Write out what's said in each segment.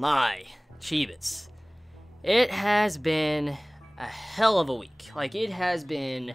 my, Chibits. It has been a hell of a week. Like, it has been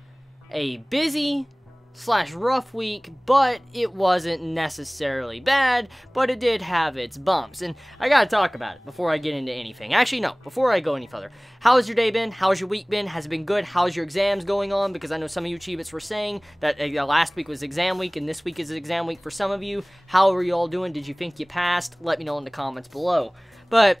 a busy slash rough week, but it wasn't necessarily bad, but it did have its bumps. And I gotta talk about it before I get into anything. Actually, no, before I go any further. How's your day been? How's your week been? Has it been good? How's your exams going on? Because I know some of you Chibits were saying that uh, last week was exam week and this week is exam week for some of you. How are you all doing? Did you think you passed? Let me know in the comments below. But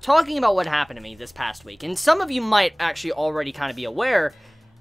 talking about what happened to me this past week, and some of you might actually already kind of be aware,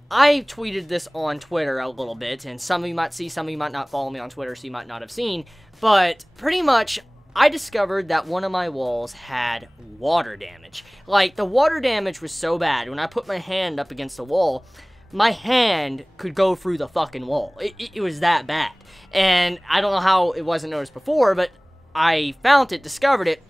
I tweeted this on Twitter a little bit, and some of you might see, some of you might not follow me on Twitter, so you might not have seen, but pretty much I discovered that one of my walls had water damage. Like, the water damage was so bad, when I put my hand up against the wall, my hand could go through the fucking wall. It, it, it was that bad. And I don't know how it wasn't noticed before, but I found it, discovered it,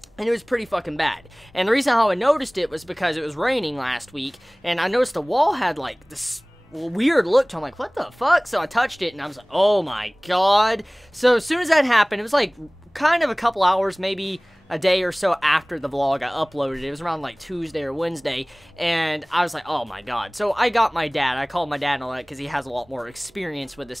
and it was pretty fucking bad. And the reason how I noticed it was because it was raining last week, and I noticed the wall had like this weird look to I'm like, what the fuck? So I touched it, and I was like, oh my god. So as soon as that happened, it was like kind of a couple hours, maybe a day or so after the vlog I uploaded. It was around like Tuesday or Wednesday, and I was like, oh my god. So I got my dad. I called my dad and all that because he has a lot more experience with this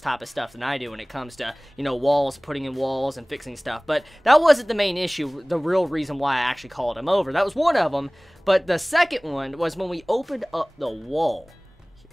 type of stuff than I do when it comes to, you know, walls, putting in walls and fixing stuff. But that wasn't the main issue, the real reason why I actually called him over. That was one of them, but the second one was when we opened up the wall.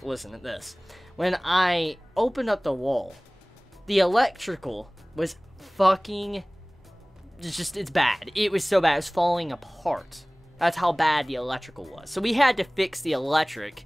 Listen to this. When I opened up the wall, the electrical was fucking it's just, it's bad. It was so bad. It was falling apart. That's how bad the electrical was. So we had to fix the electric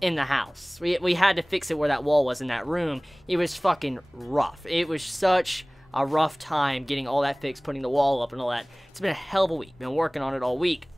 in the house. We, we had to fix it where that wall was in that room. It was fucking rough. It was such a rough time getting all that fixed, putting the wall up and all that. It's been a hell of a week. Been working on it all week.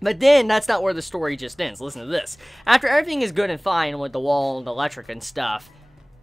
But then, that's not where the story just ends. Listen to this. After everything is good and fine with the wall and the electric and stuff,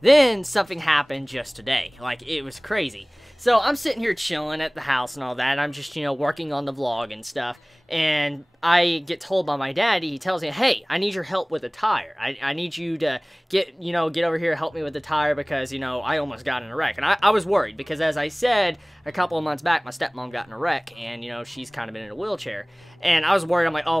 then something happened just today. Like, it was crazy. So I'm sitting here chilling at the house and all that. I'm just, you know, working on the vlog and stuff. And I get told by my daddy, he tells me, hey, I need your help with the tire. I, I need you to get, you know, get over here, help me with the tire because, you know, I almost got in a wreck. And I, I was worried because, as I said a couple of months back, my stepmom got in a wreck and, you know, she's kind of been in a wheelchair. And I was worried. I'm like, oh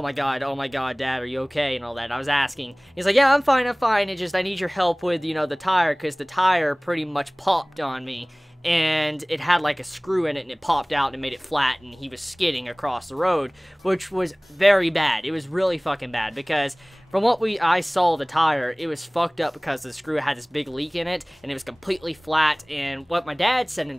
my God, oh my God, dad, are you okay? And all that. I was asking. He's like, yeah, I'm fine, I'm fine. It just, I need your help with, you know, the tire because the tire pretty much popped on me and it had like a screw in it and it popped out and made it flat and he was skidding across the road which was very bad. It was really fucking bad because from what we I saw the tire it was fucked up because the screw had this big leak in it and it was completely flat and what my dad said and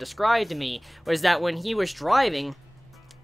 described to me was that when he was driving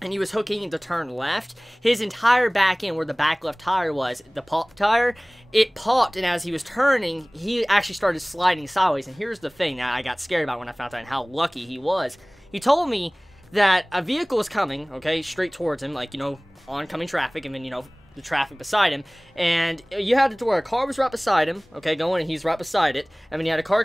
and he was hooking to turn left, his entire back end where the back left tire was, the pop tire, it popped, and as he was turning, he actually started sliding sideways. And here's the thing that I got scared about when I found out how lucky he was. He told me that a vehicle was coming, okay, straight towards him, like, you know, oncoming traffic, and then, you know, the traffic beside him, and you had it to where a car was right beside him, okay, going, and he's right beside it, and then you had a car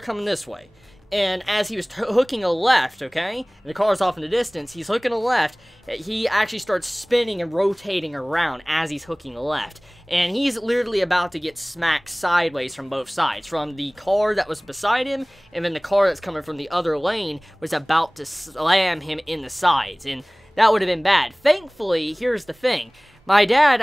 coming this way and as he was hooking a left, okay, and the car's off in the distance, he's hooking a left, he actually starts spinning and rotating around as he's hooking a left. And he's literally about to get smacked sideways from both sides, from the car that was beside him, and then the car that's coming from the other lane was about to slam him in the sides, and that would have been bad. Thankfully, here's the thing, my dad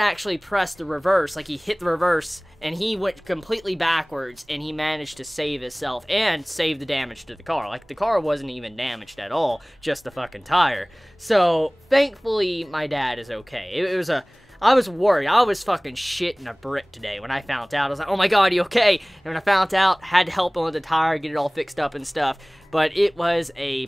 actually pressed the reverse, like he hit the reverse and he went completely backwards and he managed to save himself and save the damage to the car. Like the car wasn't even damaged at all, just the fucking tire. So thankfully my dad is okay. It, it was a I was worried. I was fucking shitting a brick today when I found out. I was like, oh my god, you okay? And when I found out, had to help him with the tire, get it all fixed up and stuff. But it was a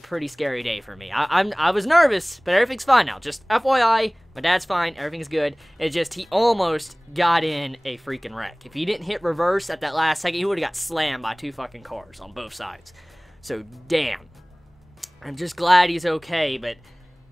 pretty scary day for me. I, I'm, I was nervous, but everything's fine now. Just FYI, my dad's fine, everything's good. It's just he almost got in a freaking wreck. If he didn't hit reverse at that last second, he would have got slammed by two fucking cars on both sides. So, damn. I'm just glad he's okay, but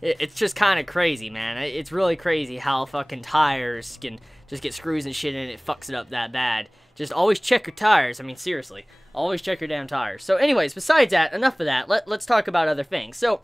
it's just kind of crazy, man. It's really crazy how fucking tires can just get screws and shit in and it fucks it up that bad. Just always check your tires. I mean, seriously. Always check your damn tires. So anyways, besides that, enough of that. Let, let's talk about other things. So,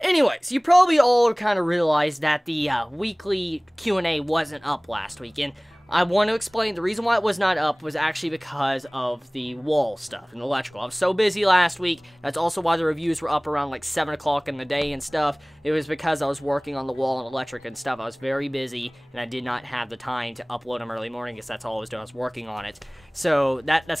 Anyways, you probably all kind of realized that the uh, weekly Q&A wasn't up last week, and I want to explain the reason why it was not up was actually because of the wall stuff and the electrical. I was so busy last week. That's also why the reviews were up around like 7 o'clock in the day and stuff. It was because I was working on the wall and electric and stuff. I was very busy and I did not have the time to upload them early morning because that's all I was doing. I was working on it. So that that's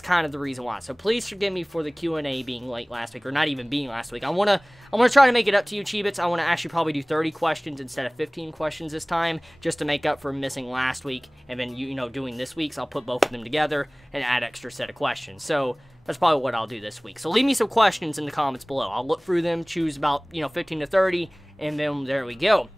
kind of the reason why. So please forgive me for the Q&A being late last week or not even being last week. I want to I want to try to make it up to you, Chibits. I want to actually probably do 30 questions instead of 15 questions this time just to make up for missing last week and then you, you know doing this week's. I'll put both of them together and add extra set of questions. So that's probably what I'll do this week. So leave me some questions in the comments below. I'll look through them, choose about, you know, 15 to 30, and then there we go.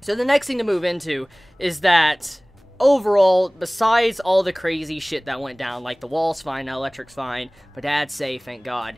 So the next thing to move into is that overall, besides all the crazy shit that went down, like the wall's fine, the electric's fine, but dad's safe, thank God,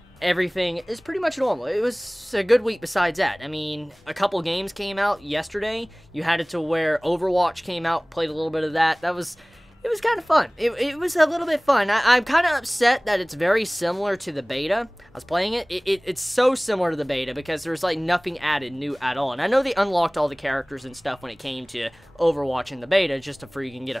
everything is pretty much normal. It was a good week besides that. I mean, a couple games came out yesterday. You had it to where Overwatch came out, played a little bit of that. That was it was kind of fun. It, it was a little bit fun. I, am kind of upset that it's very similar to the beta. I was playing it. It, it. It's so similar to the beta because there's like nothing added new at all. And I know they unlocked all the characters and stuff when it came to Overwatch in the beta just to for you can get a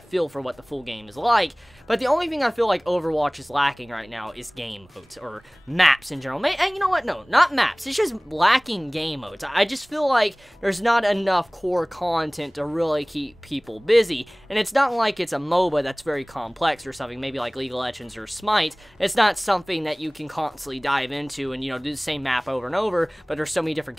feel for what the full game is like. But the only thing I feel like Overwatch is lacking right now is game modes or maps in general. And you know what? No, not maps. It's just lacking game modes. I just feel like there's not enough core content to really keep people busy. And it's not like it's a mobile That's very complex or something, maybe like League of Legends or Smite, it's not something that you can constantly dive into and, you know, do the same map over and over, but there's so many different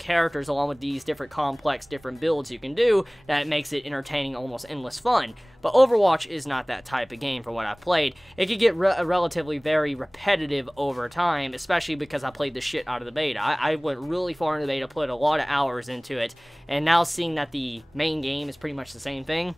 characters along with these different complex, different builds you can do that it makes it entertaining, almost endless fun. But Overwatch is not that type of game for what I've played. It could get re uh, relatively very repetitive over time, especially because I played the shit out of the beta. I, I went really far into the beta, put a lot of hours into it, and now seeing that the main game is pretty much the same thing,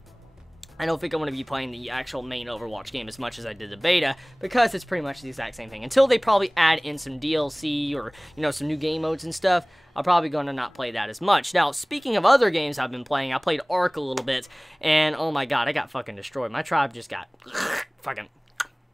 I don't think I'm going to be playing the actual main Overwatch game as much as I did the beta, because it's pretty much the exact same thing. Until they probably add in some DLC or, you know, some new game modes and stuff, I'm probably going to not play that as much. Now, speaking of other games I've been playing, I played Ark a little bit, and oh my god, I got fucking destroyed. My tribe just got fucking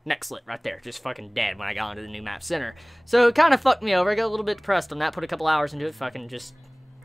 neck slit right there, just fucking dead when I got into the new map center. So it kind of fucked me over. I got a little bit depressed on that, put a couple hours into it, fucking just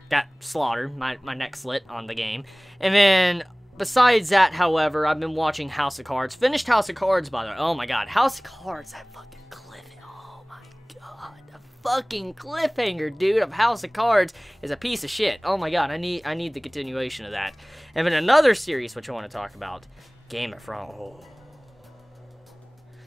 got slaughtered, my, my neck slit on the game. And then Besides that, however, I've been watching House of Cards. Finished House of Cards, by the way. Oh my god, House of Cards, that fucking cliffhanger. Oh my god, the fucking cliffhanger, dude, of House of Cards is a piece of shit. Oh my god, I need I need the continuation of that. And then another series which I want to talk about, Game of Thrones. Oh.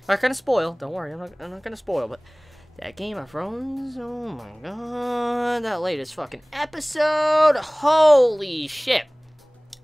I'm not gonna spoil. Don't worry, I'm not. I'm not gonna spoil. But that Game of Thrones. Oh my god, that latest fucking episode. Holy shit.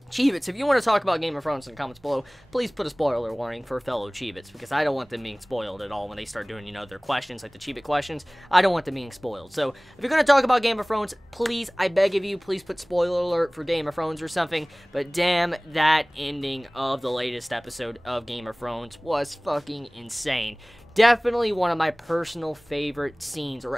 Chibits, if you want to talk about Game of Thrones in the comments below, please put a spoiler warning for fellow Chibits, because I don't want them being spoiled at all when they start doing, you know, their questions, like the Chibit questions. I don't want them being spoiled. So, if you're going to talk about Game of Thrones, please, I beg of you, please put spoiler alert for Game of Thrones or something. But damn, that ending of the latest episode of Game of Thrones was fucking insane definitely one of my personal favorite scenes or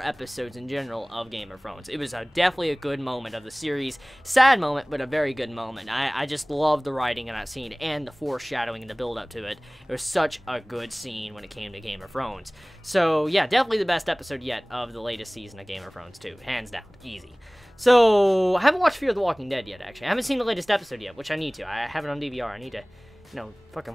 episodes in general of Game of Thrones. It was a, definitely a good moment of the series. Sad moment, but a very good moment. I, I just love the writing in that scene and the foreshadowing and the build up to it. It was such a good scene when it came to Game of Thrones. So, yeah, definitely the best episode yet of the latest season of Game of Thrones, too. Hands down. Easy. So, I haven't watched Fear of the Walking Dead yet, actually. I haven't seen the latest episode yet, which I need to. I have it on DVR. I need to no, fucking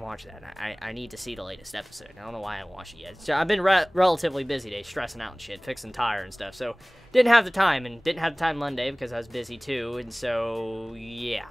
watch that. I, I need to see the latest episode. I don't know why I haven't watched it yet. So I've been re relatively busy today, stressing out and shit, fixing tire and stuff. So didn't have the time, and didn't have the time Monday because I was busy too. And so yeah.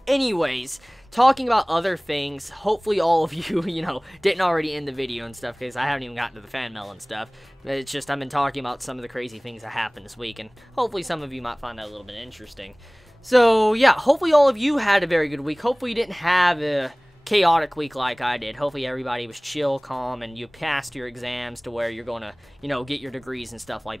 Anyways, talking about other things. Hopefully all of you, you know, didn't already end the video and stuff because I haven't even gotten to the fan mail and stuff. It's just I've been talking about some of the crazy things that happened this week, and hopefully some of you might find that a little bit interesting. So, yeah, hopefully all of you had a very good week. Hopefully you didn't have a chaotic week like I did. Hopefully everybody was chill, calm, and you passed your exams to where you're going to, you know, get your degrees and stuff like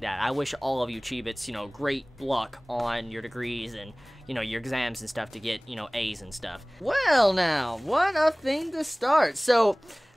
that. I wish all of you Chibits, you know, great luck on your degrees and, you know, your exams and stuff to get, you know, A's and stuff. Well, now, what a thing to start. So,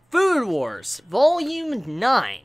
Food Wars, Volume 9.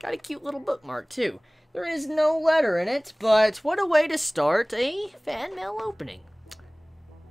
Got a cute little bookmark, too. There is no letter in it, but what a way to start a fan mail opening.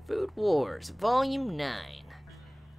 Food Wars, Volume 9.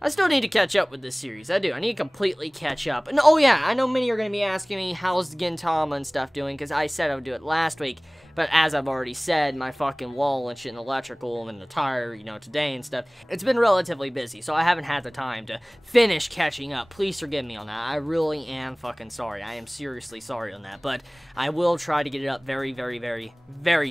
I still need to catch up with this series. I do. I need to completely catch up. And oh yeah, I know many are going to be asking me how's Gintama and stuff doing because I said I would do it last week. But as I've already said, my fucking wall and shit and electrical and the tire, you know, today and stuff, it's been relatively busy, so I haven't had the time to finish catching up. Please forgive me on that. I really am fucking sorry. I am seriously sorry on that, but I will try to get it up very, very, very, very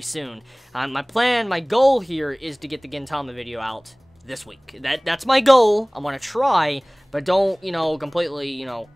soon. Um, my plan, my goal here is to get the Gintama video out this week. That That's my goal. I want to try, but don't, you know, completely, you know,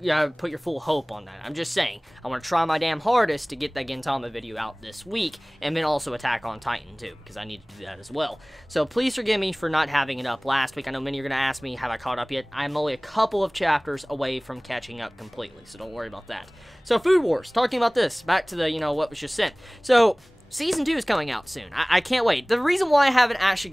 yeah, put your full hope on that. I'm just saying, I want to try my damn hardest to get that Gintama video out this week, and then also Attack on Titan, too, because I need to do that as well. So please forgive me for not having it up last week. I know many are going to ask me, have I caught up yet? I'm only a couple of chapters away from catching up completely, so don't worry about that. So, Food Wars, talking about this, back to the, you know, what was just sent. So, Season 2 is coming out soon. I, I, can't wait. The reason why I haven't actually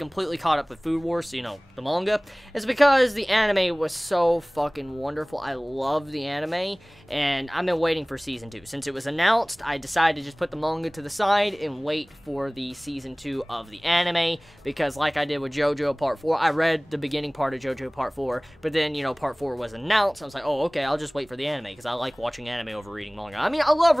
completely caught up with Food Wars, you know, the manga, is because the anime was so fucking wonderful. I love the anime, and I've been waiting for Season 2. Since it was announced, I decided to just put the manga to the side and wait for the Season 2 of the anime, because like I did with JoJo Part 4, I read the beginning part of JoJo Part 4, but then, you know, Part 4 was announced, I was like, oh, okay, I'll just wait for the anime, because I like watching anime over reading manga. I mean, I love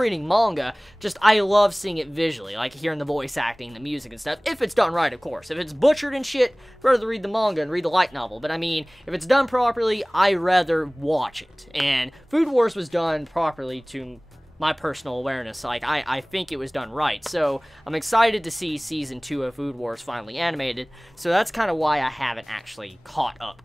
reading manga, just I love seeing it visually. Like, like hearing the voice acting, the music and stuff, if it's done right, of course. If it's butchered and shit, rather read the manga and read the light novel. But I mean, if it's done properly, I rather watch it. And Food Wars was done properly to my personal awareness. Like, I, I think it was done right. So, I'm excited to see Season 2 of Food Wars finally animated. So, that's kind of why I haven't actually caught up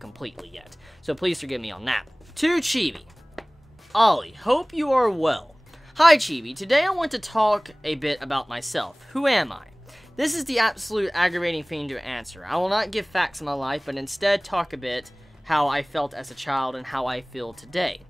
completely yet. So, please forgive me on that. To Chibi. Ollie, hope you are well. Hi Chibi, today I want to talk a bit about myself. Who am I? This is the absolute aggravating thing to answer. I will not give facts of my life, but instead talk a bit how I felt as a child and how I feel today.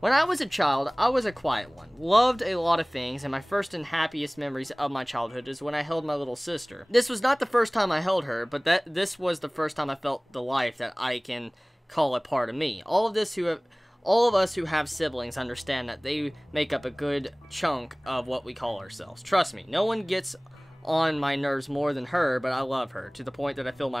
When I was a child, I was a quiet one. Loved a lot of things, and my first and happiest memories of my childhood is when I held my little sister. This was not the first time I held her, but that this was the first time I felt the life that I can call a part of me. All of this who have all of us who have siblings understand that they make up a good chunk of what we call ourselves. Trust me, no one gets on my nerves more than her, but I love her, to the point that I feel my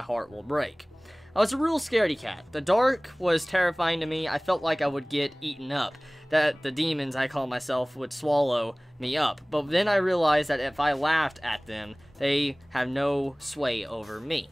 heart will break. I was a real scaredy cat. The dark was terrifying to me. I felt like I would get eaten up, that the demons I call myself would swallow me up. But then I realized that if I laughed at them, they have no sway over me.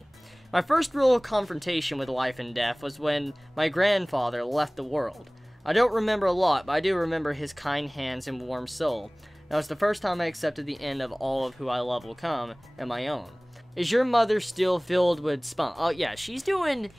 My first real confrontation with life and death was when my grandfather left the world. I don't remember a lot, but I do remember his kind hands and warm soul. That was the first time I accepted the end of all of who I love will come and my own. Is your mother still filled with spunk? Oh, yeah, she's doing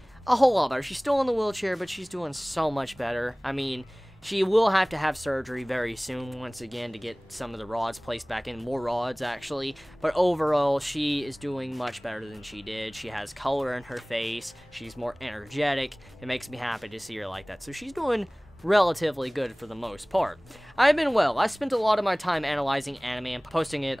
a whole lot better. She's still in the wheelchair, but she's doing so much better. I mean, she will have to have surgery very soon, once again, to get some of the rods placed back in. More rods, actually. But overall, she is doing much better than she did. She has color in her face. She's more energetic. It makes me happy to see her like that. So she's doing relatively good for the most part. I've been well. I spent a lot of my time analyzing anime and posting it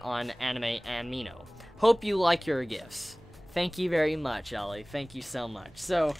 on Anime Amino. Hope you like your gifts. Thank you very much, Ollie. Thank you so much. So,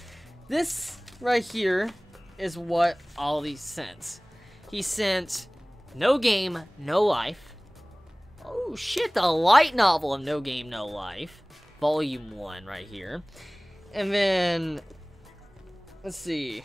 this right here is what Ollie sent. He sent No Game, No Life. Oh shit, the light novel of No Game, No Life. Volume 1 right here. And then, let's see.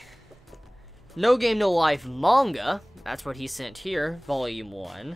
No Game No Life manga. That's what he sent here, volume 1.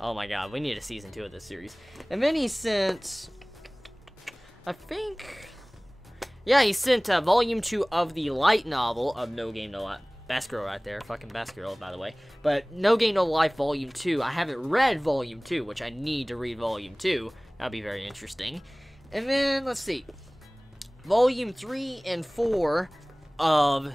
Oh my god, we need a season 2 of this series. And then he sent, I think, yeah, he sent uh, volume 2 of the light novel of No Game No Life. Best girl right there, fucking best girl, by the way. But No Game No Life Volume 2, I haven't read Volume 2, which I need to read Volume 2. That'll be very interesting. And then, let's see. Volume 3 and 4 of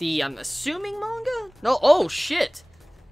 the, I'm assuming manga? No, oh shit.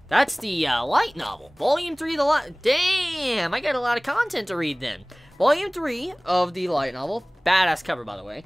That's the uh, light novel. Volume 3 the light, damn, I got a lot of content to read then. Volume 3 of the light novel. Badass cover, by the way.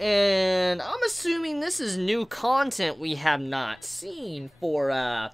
And I'm assuming this is new content we have not seen for uh,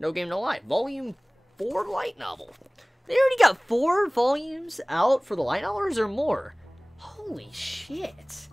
No Game No Life. Volume 4 light novel. They already got four volumes out for the light novel, or more? Holy shit.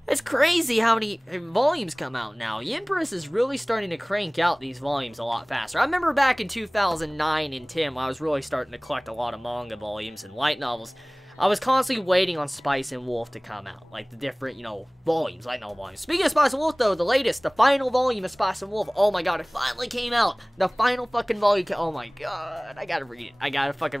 It's crazy how many uh, volumes come out now. Yen Press is really starting to crank out these volumes a lot faster. I remember back in 2009 and 10 when I was really starting to collect a lot of manga volumes and light novels. I was constantly waiting on Spice and Wolf to come out, like the different, you know, volumes, light novel volumes. Speaking of Spice and Wolf, though, the latest, the final volume of Spice and Wolf, oh my god, it finally came out. The final fucking volume, oh my god, I gotta read it. I gotta fucking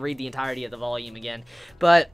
read the entirety of the volume again. But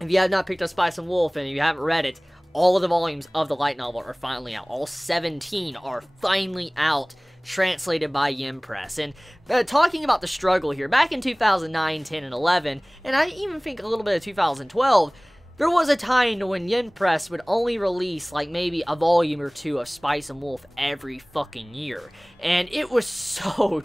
if you have not picked up Spice and Wolf and you haven't read it, all of the volumes of the light novel are finally out. All 17 are finally out, translated by Yen Press. And uh, talking about the struggle here, back in 2009, 10, and 11, and I even think a little bit of 2012, there was a time when Yen Press would only release like maybe a volume or two of Spice and Wolf every fucking year. And it was so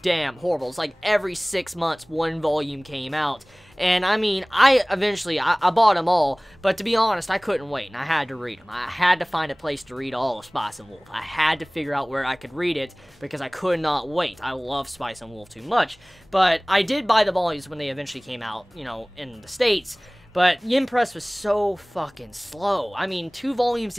damn horrible. It's like every six months one volume came out. And I mean, I eventually, I, I, bought them all, but to be honest, I couldn't wait, and I had to read them. I had to find a place to read all of Spice and Wolf. I had to figure out where I could read it, because I could not wait. I love Spice and Wolf too much. But I did buy the volumes when they eventually came out, you know, in the States, but Yen Press was so fucking slow. I mean, two volumes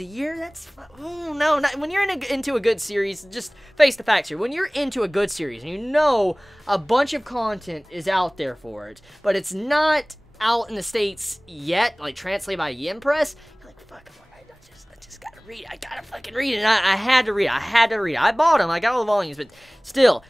a year? That's... Oh, no, not, when you're in a, into a good series, just face the facts here. When you're into a good series and you know a bunch of content is out there for it, but it's not out in the States yet, like translated by Yen Press, you're like, fuck, I just, I just gotta read. I gotta fucking read it. I, I had to read it. I had to read it. I bought them. I got all the volumes, but still,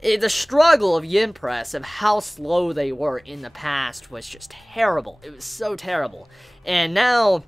it, the struggle of Yen Press of how slow they were in the past was just terrible. It was so terrible. And now,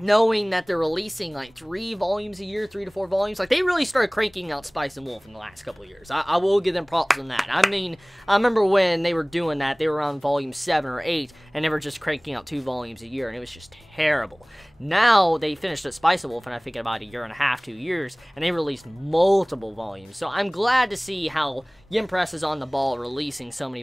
knowing that they're releasing like three volumes a year, three to four volumes, like they really started cranking out Spice and Wolf in the last couple years. I, I, will give them props on that. I mean, I remember when they were doing that, they were on volume seven or eight, and they were just cranking out two volumes a year, and it was just terrible. Now they finished at Spice Wolf, and I think about a year and a half, two years, and they released multiple volumes. So I'm glad to see how Yen Press is on the ball, releasing so many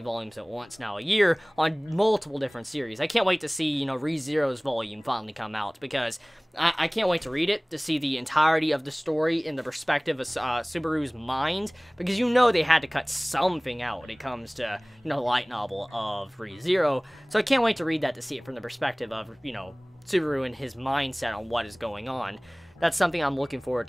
volumes at once now a year on multiple different series. I can't wait to see you know ReZero's volume finally come out because I, I can't wait to read it to see the entirety of the story in the perspective of uh, Subaru's mind because you know they had to cut something out when it comes to you know light novel of ReZero. So I can't wait to read that to see it from the perspective of you know Subaru and his mindset on what is going on. That's something I'm looking forward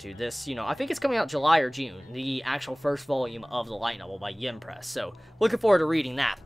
to. This, you know, I think it's coming out July or June, the actual first volume of the light novel by Yen Press. So, looking forward to reading that.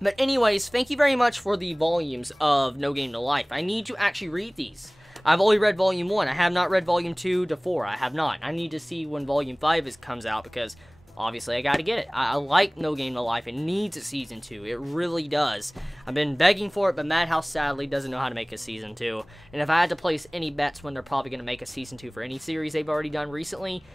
But anyways, thank you very much for the volumes of No Game No Life. I need to actually read these. I've only read Volume 1. I have not read Volume 2 to 4. I have not. I need to see when Volume 5 is, comes out because obviously I gotta get it. I, I, like No Game No Life. It needs a Season 2. It really does. I've been begging for it, but Madhouse sadly doesn't know how to make a Season 2. And if I had to place any bets when they're probably gonna make a Season 2 for any series they've already done recently,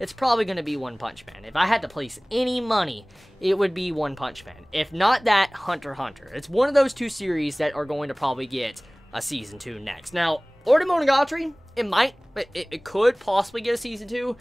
it's probably gonna be One Punch Man. If I had to place any money, it would be One Punch Man. If not that, Hunter Hunter. It's one of those two series that are going to probably get a Season 2 next. Now, Ode Monogatari, it might, it, it could possibly get a Season 2,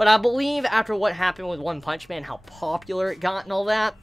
but I believe after what happened with One Punch Man, how popular it got and all that,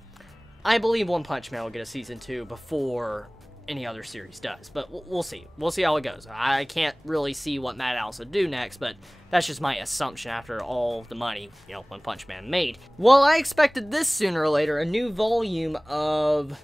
I believe One Punch Man will get a season two before any other series does. But we'll see. We'll see how it goes. I can't really see what Madhouse will do next, but that's just my assumption after all the money, you know, One Punch Man made. Well, I expected this sooner or later, a new volume of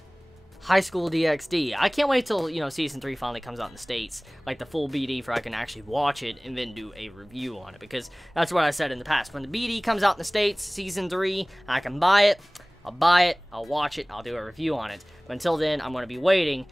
High School DxD. I can't wait till, you know, Season 3 finally comes out in the States, like the full BD, for I can actually watch it and then do a review on it, because that's what I said in the past. When the BD comes out in the States, Season 3, I can buy it, I'll buy it, I'll watch it, I'll do a review on it. But until then, I'm going to be waiting.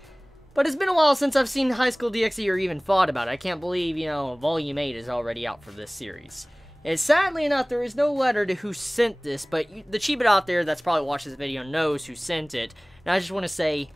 But it's been a while since I've seen High School DxD or even thought about it. I can't believe, you know, Volume 8 is already out for this series. And sadly enough, there is no letter to who sent this, but the Chibit out there that's probably watched this video knows who sent it. And I just want to say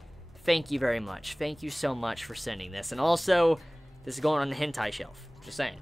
thank you very much. Thank you so much for sending this. And also, this is going on the hentai shelf. Just saying.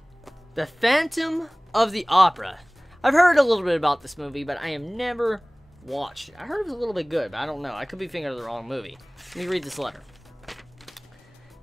The Phantom of the Opera. I've heard a little bit about this movie, but I have never watched it. I heard it was a little bit good, but I don't know. I could be thinking of the wrong movie. Let me read this letter.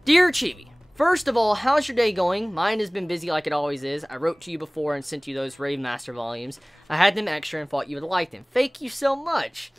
Dear Chibi, First of all, how's your day going? Mine has been busy like it always is. I wrote to you before and sent you those Rave Master volumes. I had them extra and thought you would like them. Thank you so much.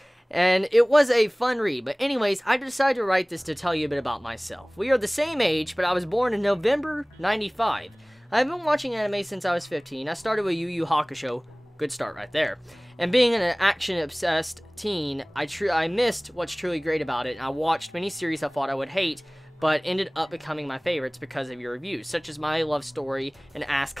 And it was a fun read. But anyways, I decided to write this to tell you a bit about myself. We are the same age, but I was born in November 95. I've been watching anime since I was 15. I started with Yu Yu Hakusho. Good start right there. And being an action-obsessed teen, I, I missed what's truly great about it. I watched many series I thought I would hate, but ended up becoming my favorites because of your reviews, such as My Love Story and Ass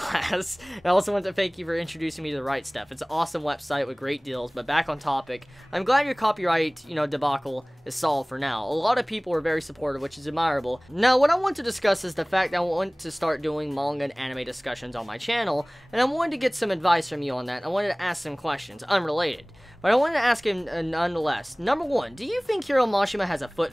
Class. I also want to thank you for introducing me to the Right Stuf. It's an awesome website with great deals, but back on topic, I'm glad your copyright, you know, debacle is solved for now. A lot of people were very supportive, which is admirable. Now, what I want to discuss is the fact that I want to start doing manga and anime discussions on my channel, and I wanted to get some advice from you on that. I wanted to ask some questions, unrelated. But I wanted to ask him uh, nonetheless. Number one, do you think Hiro Mashima has a foot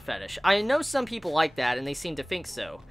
fetish? I know some people like that, and they seem to think so.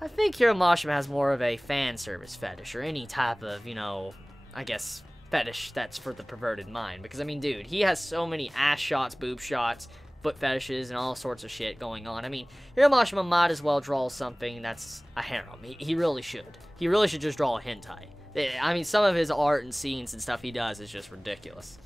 I think Hiro Mashima has more of a fan service fetish, or any type of, you know, I guess, fetish that's for the perverted mind. Because, I mean, dude, he has so many ass shots, boob shots, foot fetishes, and all sorts of shit going on. I mean, Hiro Mashima might as well draw something that's a harem. He, he really should. He really should just draw a hentai. Eh, I mean, some of his art and scenes and stuff he does is just ridiculous.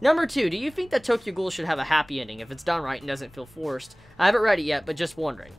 Number two, do you think that Tokyo Ghoul should have a happy ending if it's done right and doesn't feel forced? I haven't read it yet, but just wondering.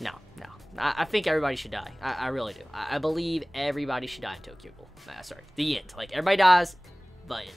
No, no. I, I think everybody should die. I, I really do. I, I, believe everybody should die in Tokyo Ghoul. Uh, sorry, the end. Like, everybody dies, the end.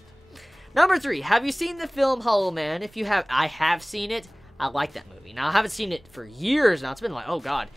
Number three, have you seen the film Hollow Man? If you have, I have seen it. I like that movie. Now, I haven't seen it for years now. It's been like, oh god,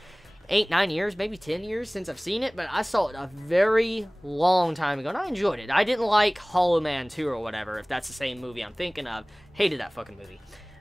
eight, nine years, maybe ten years since I've seen it, but I saw it a very long time ago, and I enjoyed it. I didn't like Hollow Man 2 or whatever, if that's the same movie I'm thinking of. Hated that fucking movie.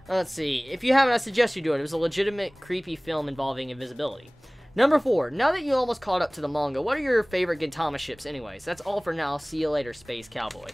Uh, let's see. If you haven't, I suggest you do it. It was a legitimate, creepy film involving invisibility. Number four, now that you almost caught up to the manga, what are your favorite Gintama ships anyways? That's all for now. See you later, Space Cowboy.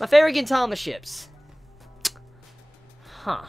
My favorite Gintama ships. Huh.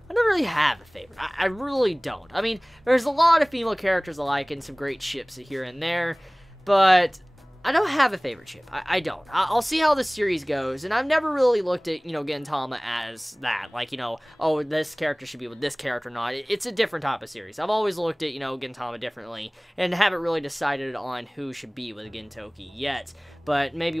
I don't really have a favorite. I, I, really don't. I mean, there's a lot of female characters I like and some great ships here and there, but I don't have a favorite ship. I, I don't. I, will see how the series goes, and I've never really looked at, you know, Gintama as that. Like, you know, oh, this character should be with this character, or not. It, it's a different type of series. I've always looked at, you know, Gintama differently, and haven't really decided on who should be with Gintoki yet. But maybe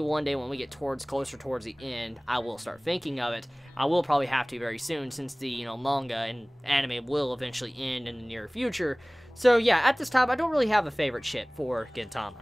one day when we get towards closer towards the end, I will start thinking of it. I will probably have to very soon since the, you know, manga and anime will eventually end in the near future. So yeah, at this time, I don't really have a favorite ship for Gintama.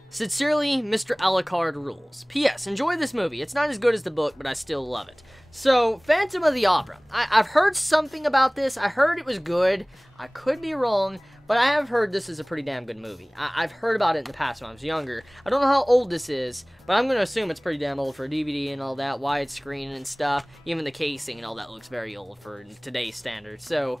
Sincerely, Mr. Alucard rules. P.S. Enjoy this movie. It's not as good as the book, but I still love it. So, Phantom of the Opera. I have heard something about this. I heard it was good. I could be wrong, but I have heard this is a pretty damn good movie. I have heard about it in the past when I was younger. I don't know how old this is, but I'm going to assume it's pretty damn old for a DVD and all that, widescreen and stuff. Even the casing and all that looks very old for today's standards. So,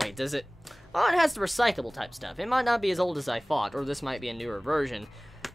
wait, does it... Oh, it has the recyclable type stuff. It might not be as old as I thought, or this might be a newer version.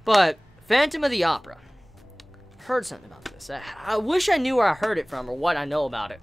But, Phantom of the Opera. Heard something about this. I, I wish I knew where I heard it from or what I know about it.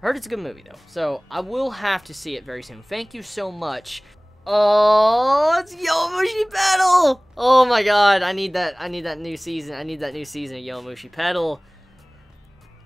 Heard it's a good movie, though. So, I will have to see it very soon. Thank you so much Oh, it's Yowamushi Pedal! Oh my god, I need that, I need that new season, I need that new season of Yowamushi Pedal.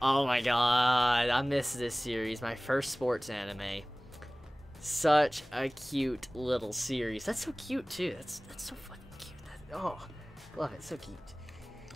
Oh my god, I miss this series, my first sports anime. Such a cute little series. That's so cute too, that's that's so fucking cute. That, oh, love it, so cute.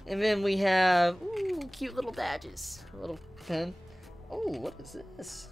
And then we have, ooh, cute little badges. A little pen. Oh, what is this?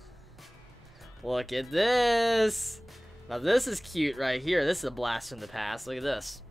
Look at this! Now this is cute right here. This is a blast from the past. Look at this.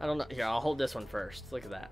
I don't know. Here, I'll hold this one first. Look at that.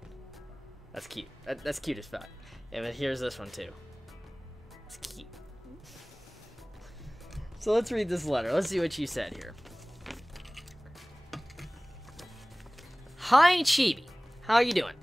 That's cute. That, that's cute as fuck. And then here's this one too. It's cute. So let's read this letter. Let's see what you said here. Hi, Chibi. How are you doing?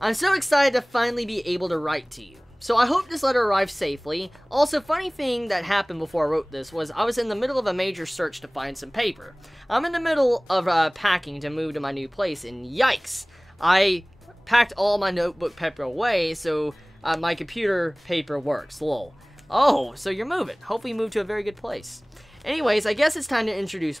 I'm so excited to finally be able to write to you. So I hope this letter arrives safely. Also, funny thing that happened before I wrote this was I was in the middle of a major search to find some paper. I'm in the middle of uh, packing to move to my new place, and yikes! I packed all my notebook paper away, so uh, my computer paper works, lol. Oh, so you're moving. Hopefully you move to a very good place. Anyways, I guess it's time to introduce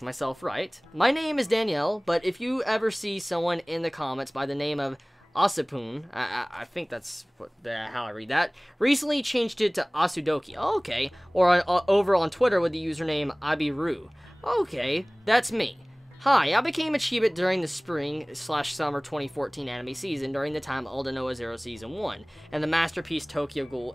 myself, right? My name is Danielle, but if you ever see someone in the comments by the name of Asapun, I, I, I, think that's what, how I read that, recently changed it to Asudoki. Oh, okay. Or on, uh, over on Twitter with the username Abiru. Okay, that's me. Hi, I became a Chibit during the spring slash summer 2014 anime season during the time Aldnoah Zero Season 1, and the masterpiece Tokyo Ghoul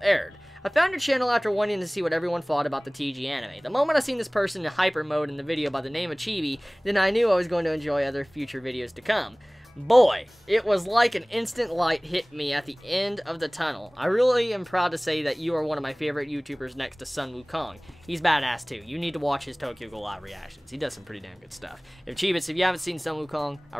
aired. I found your channel after wanting to see what everyone thought about the TG anime. The moment I seen this person in hyper mode in the video by the name of Chibi, then I knew I was going to enjoy other future videos to come. Boy, it was like an instant light hit me at the end of the tunnel. I really am proud to say that you are one of my favorite YouTubers next to Sun Wukong. He's badass too. You need to watch his Tokyo Ghoul live reactions. He does some pretty damn good stuff. If Chibits, if you haven't seen Sun Wukong, I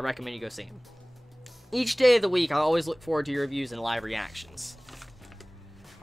recommend you go see him. Each day of the week, I always look forward to your reviews and live reactions.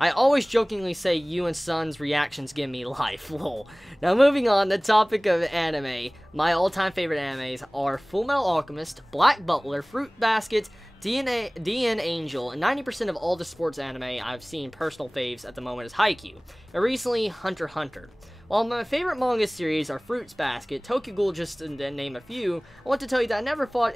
I always jokingly say you and Sun's reactions give me life, lol. Now moving on, the topic of anime. My all-time favorite animes are Full Metal Alchemist, Black Butler, Fruit Basket, DNA, DN Angel, and 90% of all the sports anime I've seen personal faves at the moment is Haikyuu, and recently Hunter Hunter. While my favorite manga series are Fruits Basket, Tokyo Ghoul just to name a few, I want to tell you that I never thought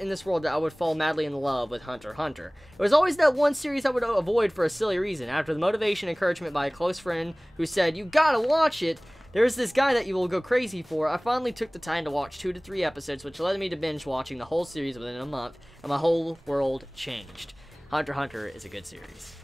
in this world that I would fall madly in love with Hunter Hunter. It was always that one series I would avoid for a silly reason. After the motivation and encouragement by a close friend who said, you gotta watch it, there's this guy that you will go crazy for. I finally took the time to watch two to three episodes, which led me to binge watching the whole series within a month, and my whole world changed. Hunter Hunter is a good series.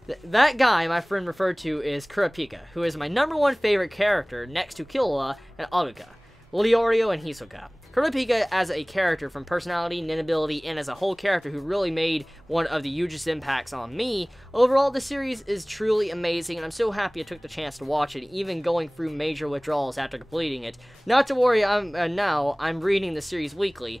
Th that guy my friend referred to is Kurapika, who is my number one favorite character next to Killua and Alluka, Leorio and Hisoka. Kurapika as a character from personality, ability, and as a whole character who really made one of the hugest impacts on me, overall the series is truly amazing and I'm so happy I took the chance to watch it, even going through major withdrawals after completing it. Not to worry, I'm uh, now, I'm reading the series weekly.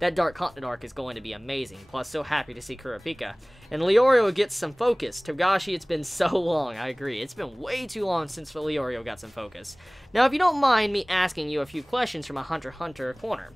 That Dark Continent arc is going to be amazing, plus so happy to see Kurapika. And Leorio gets some focus. Togashi, it's been so long, I agree. It's been way too long since Leorio got some focus. Now, if you don't mind me asking you a few questions from a Hunter Hunter corner.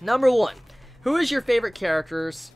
Number one, who is your favorite characters?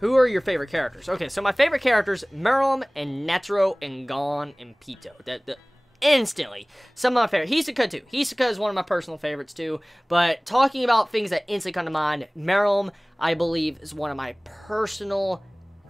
Who are your favorite characters? Okay, so my favorite characters, Meruem and Netero and Gon and Pitou. That, instantly. Some of my favorite. Hisoka too. Hisoka is one of my personal favorites too. But talking about things that instantly come to mind, Meruem, I believe, is one of my personal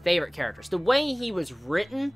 favorite characters. The way he was written,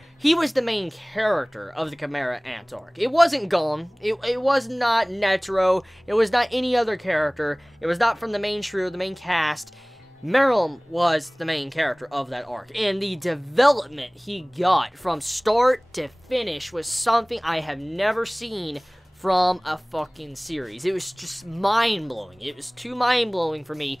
he was the main character of the Chimera Ant arc. It wasn't Gon. It, it was not Netero. It was not any other character. It was not from the main shrew, the main cast. Meruem was the main character of that arc, and the development he got from start to finish was something I have never seen from a fucking series. It was just mind-blowing. It was too mind-blowing for me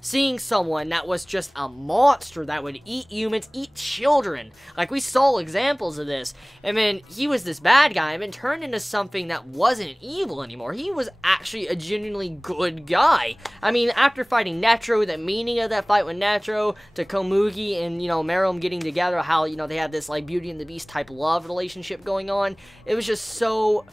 seeing someone that was just a monster that would eat humans, eat children. Like, we saw examples of this. And then he was this bad guy and then turned into something that wasn't evil anymore. He was actually a genuinely good guy. I mean, after fighting Netero, the meaning of that fight with Netero, to Komugi and, you know, Meruem getting together, how, you know, they had this, like, Beauty and the Beast type love relationship going on. It was just so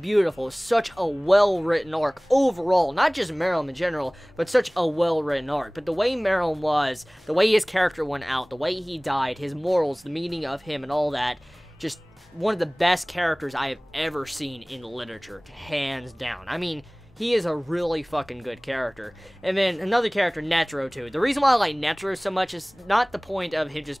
beautiful, such a well-written arc overall. Not just Meruem in general, but such a well-written arc. But the way Meruem was, the way his character went out, the way he died, his morals, the meaning of him, and all that, just one of the best characters I have ever seen in literature, hands down. I mean, he is a really fucking good character. And then another character, Netero, too. The reason why I like Netero so much is not the point of him just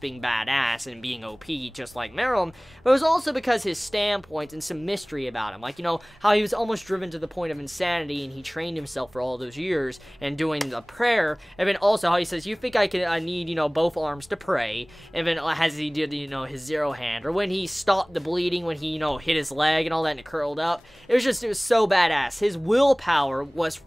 being badass and being OP just like Meruem, but it was also because his standpoint and some mystery about him. Like, you know, how he was almost driven to the point of insanity and he trained himself for all those years and doing the prayer. And then also how he says, you think I can, I need, you know, both arms to pray. And then uh, as he did, you know, his zero hand. Or when he stopped the bleeding, when he, you know, hit his leg and all that and it curled up. It was just, it was so badass. His willpower power was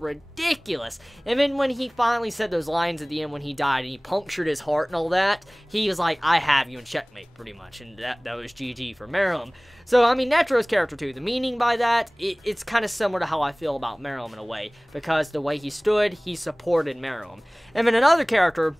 ridiculous. And then when he finally said those lines at the end when he died and he punctured his heart and all that, he was like, I have you in checkmate, pretty much. And that, that was GG for Meruem. So, I mean, Netero's character, too. The meaning by that, it, it's kind of similar to how I feel about Meruem in a way. Because the way he stood, he supported Meruem. And then another character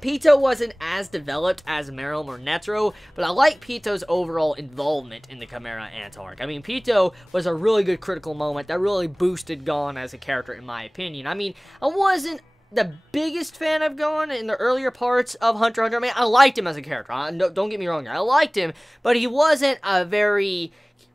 Pitou wasn't as developed as Meruem or Netero, but I like Pitou's overall involvement in the Chimera Ant arc. I mean, Pitou was a really good critical moment that really boosted Gon as a character, in my opinion. I mean, I wasn't the biggest fan of Gon in the earlier parts of Hunter Hunter. I mean, I liked him as a character. I, no, don't get me wrong. I liked him, but he wasn't a very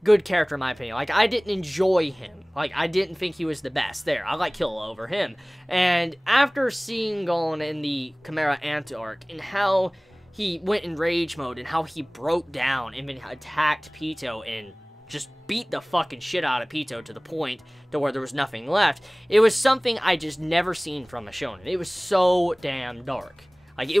good character in my opinion. Like, I didn't enjoy him. Like, I didn't think he was the best. There, I like Killua over him. And after seeing Gon in the Chimera Ant arc, and how he went in rage mode, and how he broke down and then attacked Pitou and just beat the fucking shit out of Pitou to the point to where there was nothing left, it was something I just never seen from a shonen. It was so damn dark. Like, it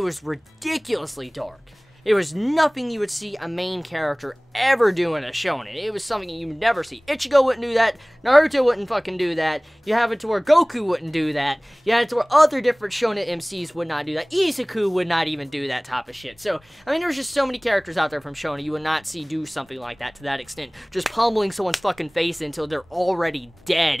was ridiculously dark. It was nothing you would see a main character ever do in a shonen. It was something you would never see. Ichigo wouldn't do that. Naruto wouldn't fucking do that. You have it to where Goku wouldn't do that. You had it to where other different shonen MCs would not do that. Izuku would not even do that type of shit. So, I mean, there's just so many characters out there from shonen you would not see do something like that to that extent. Just pummeling someone's fucking face until they're already dead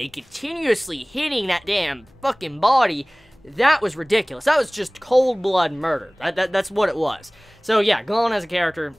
and continuously hitting that damn fucking body that was ridiculous. That was just cold blood murder. That, that, that's what it was. So yeah, Gon as a character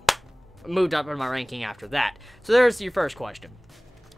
moved up in my ranking after that. So there's your first question.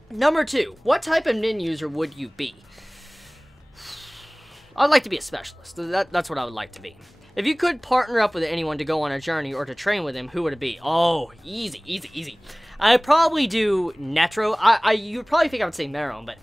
Number two, what type of Nen user would you be? I'd like to be a specialist. That, that's what I would like to be. If you could partner up with anyone to go on a journey or to train with him, who would it be? Oh, easy, easy, easy. I'd probably do Netero. I, I, you'd probably think I would say Meruem, but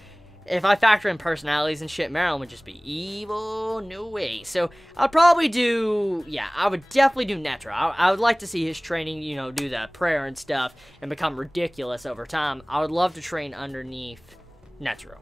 if I factor in personalities and shit, Meruem would just be evil, no way. So I'd probably do, yeah, I would definitely do Netero. I, I, would like to see his training, you know, do the prayer and stuff and become ridiculous over time. I would love to train underneath Netero.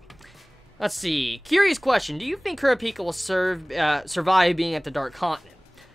Let's see. Curious question. Do you think Kurapika will serve, uh, survive being at the Dark Continent?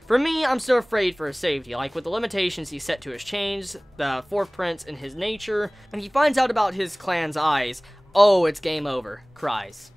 For me, I'm still afraid for his safety, like with the limitations he set to his chains, the fourth prince and his nature, and he finds out about his clan's eyes, oh, it's game over, cries.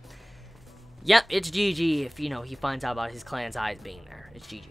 Yep, it's GG if, you know, he finds out about his clan's eyes being there. It's GG.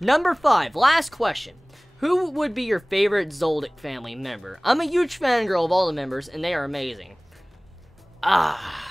Number five, last question. Who would be your favorite Zoldyck family member? I'm a huge fangirl of all the members, and they are amazing. Ah.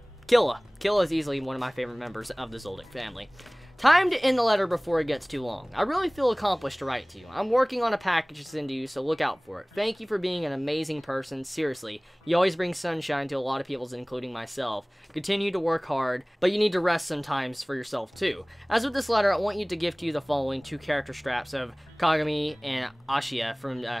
Killua. Killua is easily one of my favorite members of the Zoldyck family. Time to end the letter before it gets too long. I really feel accomplished to write to you. I'm working on a package to send to you, so look out for it. Thank you for being an amazing person. Seriously, you always bring sunshine to a lot of people, including myself. Continue to work hard, but you need to rest sometimes for yourself too. As with this letter, I want you to gift you the following two character straps of Kagami and Ashia from uh,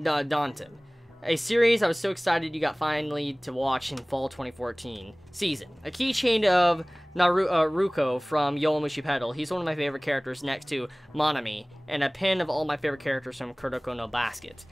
Danton a series I was so excited you got finally to watch in fall 2014 season. A keychain of Naruko uh, from Yowamushi Pedal. He's one of my favorite characters next to Manami, and a pin of all my favorite characters from Kuroko no Basket.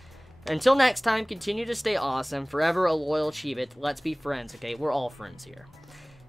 Until next time, continue to stay awesome. Forever a loyal Chibit. Let's be friends, okay? We're all friends here.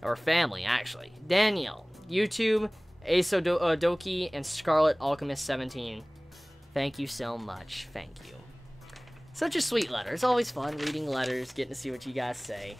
Or family, actually. Daniel, YouTube, Aso Do uh, Doki, and Scarlet Alchemist 17. Thank you so much. Thank you. Such a sweet letter. It's always fun reading letters, getting to see what you guys say.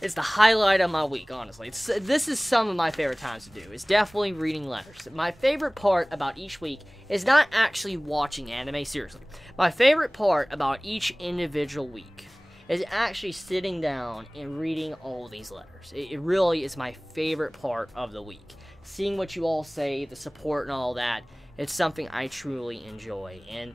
It's the highlight of my week, honestly. It's, this is some of my favorite times to do. It's definitely reading letters. My favorite part about each week is not actually watching anime, seriously. My favorite part about each individual week is actually sitting down and reading all these letters. It, it really is my favorite part of the week. Seeing what you all say, the support and all that, it's something I truly enjoy. And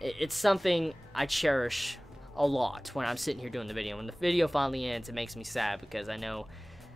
it's something I cherish a lot when I'm sitting here doing the video. When the video finally ends, it makes me sad because I know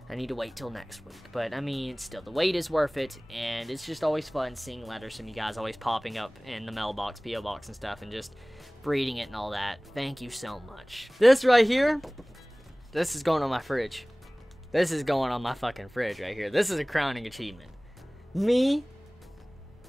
I need to wait till next week. But, I mean, still, the wait is worth it, and it's just always fun seeing letters from you guys always popping up in the mailbox, P.O. box, and stuff, and just reading it and all that. Thank you so much. This right here, this is going on my fridge. This is going on my fucking fridge right here. This is a crowning achievement. Me,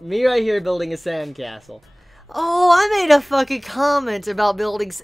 me right here building a sandcastle. Oh, I made a fucking comment about buildings.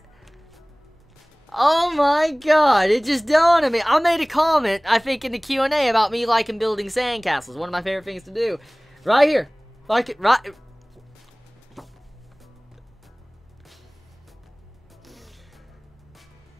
Oh my god, it just dawned on me. I made a comment, I think, in the Q&A about me liking building sandcastles. One of my favorite things to do. Right here. Like it, right...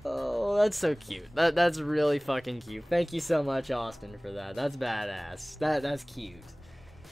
Oh, that's so cute. That That's really fucking cute. Thank you so much, Austin, for that. That's badass. That That's cute.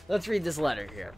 Let's read this letter here.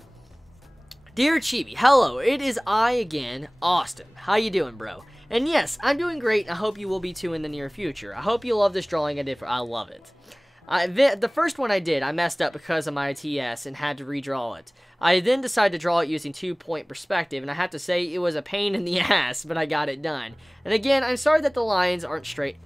Dear Chibi, hello, it is I again, Austin. How you doing, bro? And yes, I'm doing great, I hope you will be too in the near future. I hope you love this drawing I did for I love it. I, the first one I did, I messed up because of my TS and had to redraw it. I then decided to draw it using two-point perspective, and I have to say it was a pain in the ass, but I got it done. And again, I'm sorry that the lines aren't straight.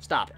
Stop it.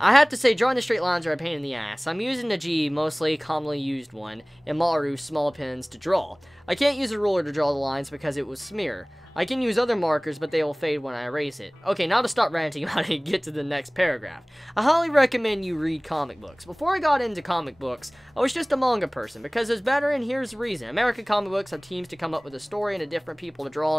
I have to say, drawing the straight lines are a pain in the ass. I'm using the G, mostly commonly used one, and Maru small pens to draw. I can't use a ruler to draw the lines because it was smear. I can use other markers, but they will fade when I erase it. Okay, now to stop ranting about it and get to the next paragraph. I highly recommend you read comic books. Before I got into comic books, I was just a manga person, because it's better, and here's the reason. American comic books have teams to come up with a story and a different people to draw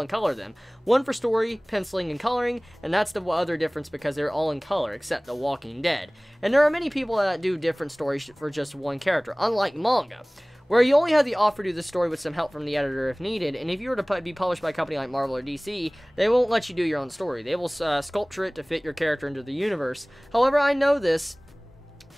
and color them. One for story, penciling, and coloring, and that's the other difference because they're all in color, except The Walking Dead. And there are many people that do different stories for just one character, unlike manga where you only have the offer to do the story with some help from the editor if needed, and if you were to be published by a company like Marvel or DC, they won't let you do your own story. They will uh, sculpture it to fit your character into the universe. However, I know this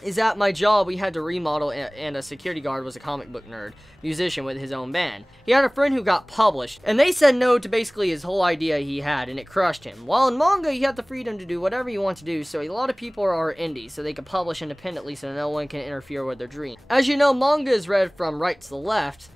is at my job we had to remodel and a security guard was a comic book nerd musician with his own band. He had a friend who got published and they said no to basically his whole idea he had and it crushed him. While in manga you have the freedom to do whatever you want to do so a lot of people are indie so they can publish independently so no one can interfere with their dream. As you know manga is read from right to left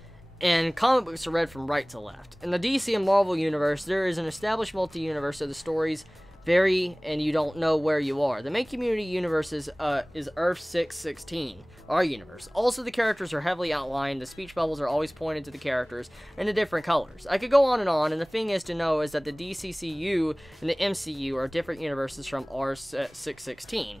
and comic books are read from right to left. In the DC and Marvel universe, there is an established multi-universe of the stories vary and you don't know where you are. The main community universe is, uh, is Earth 616, our universe. Also, the characters are heavily outlined, the speech bubbles are always pointed to the characters, in the different colors. I could go on and on, and the thing is to know is that the DCCU and the MCU are different universes from R616.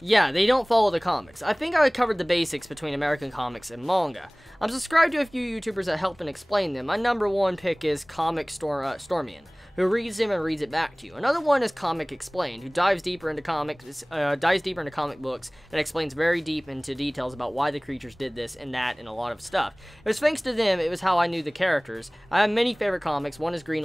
Yeah, they don't follow the comics. I think I covered the basics between American comics and manga. I'm subscribed to a few YouTubers that help and explain them. My number one pick is Comic Storm uh, Stormian who reads them and reads it back to you. Another one is Comic Explained, who dives deeper into comics, uh, dives deeper into comic books and explains very deep into details about why the creatures did this and that and a lot of stuff. It was thanks to them, it was how I knew the characters. I have many favorite comics. One is Green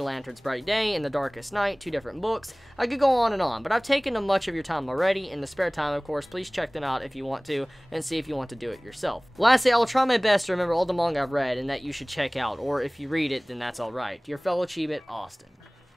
Lantern's Bright Day and The Darkest Night, two different books. I could go on and on, but I've taken up much of your time already. In the spare time, of course, please check them out if you want to and see if you want to do it yourself. Lastly, I will try my best to remember all the manga I've read and that you should check out, or if you read it, then that's alright. Your fellow Chibit, Austin.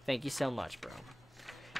Thank you so much, bro.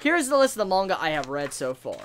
Here's the list of the manga I have read so far.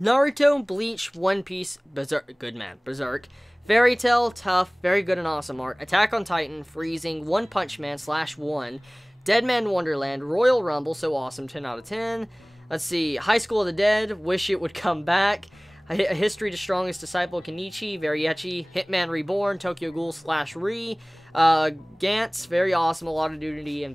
Naruto, Bleach, One Piece, Berserk, good man, Berserk, Fairy Tail, Tough, very good and awesome art, Attack on Titan, Freezing, One Punch Man slash 1, Dead Man Wonderland, Royal Rumble, so awesome, 10 out of 10. Let's see, High School of the Dead, Wish It Would Come Back, A History to Strongest Disciple, Kenichi, very ecchi, Hitman Reborn, Tokyo Ghoul slash Re, uh, Gantz, very awesome, a lot of nudity and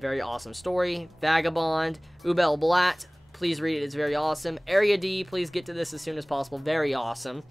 very awesome story. Vagabond, Ubel Blatt, please read it, it's very awesome. Area D, please get to this as soon as possible, very awesome.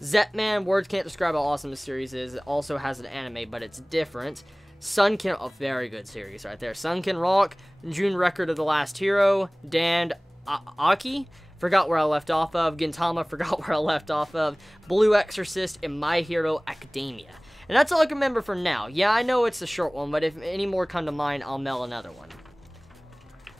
Zetman, words can't describe how awesome this series is. It also has an anime, but it's different. Sun Can, a very good series right there. Sunken Rock, June Record of the Last Hero, Dan Aki, forgot where I left off of. Gintama, forgot where I left off of. Blue Exorcist, and My Hero Academia. And that's all I can remember for now. Yeah, I know it's a short one, but if any more come to mind, I'll mail another one.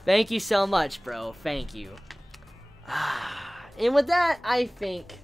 Thank you so much, bro. Thank you. And with that, I think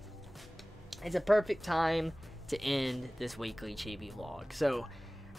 it's a perfect time to end this weekly Chibi vlog. So,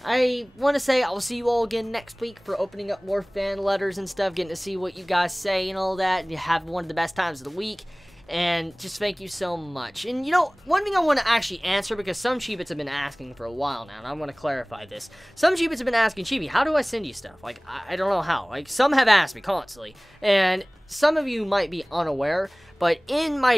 I want to say I'll see you all again next week for opening up more fan letters and stuff, getting to see what you guys say and all that, and have one of the best times of the week. And just thank you so much. And you know, one thing I want to actually answer, because some Chibits have been asking for a while now, and I want to clarify this. Some Chibits have been asking, Chibi, how do I send you stuff? Like, I, I don't know how. Like, some have asked me constantly. And some of you might be unaware, but in my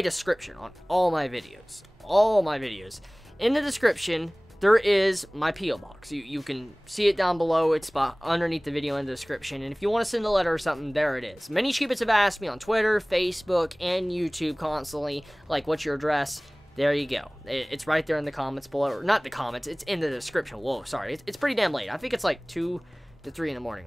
description on all my videos, all my videos, in the description, there is my P.O. Box. You, you can see it down below. It's underneath the video in the description. And if you want to send a letter or something, there it is. Many Chibits have asked me on Twitter, Facebook, and YouTube constantly, like, what's your address? There you go. It, it's right there in the comments below. Or not the comments, it's in the description. Whoa, sorry. It's, it's pretty damn late. I think it's like 2 to 3 in the morning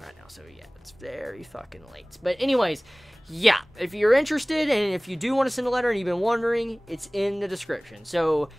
right now. So, yeah, it's very fucking late. But anyways, yeah, if you're interested and if you do want to send a letter and you've been wondering, it's in the description. So,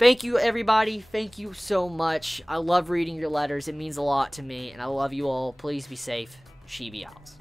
Thank you, everybody. Thank you so much. I love reading your letters. It means a lot to me, and I love you all. Please be safe. Chibi out.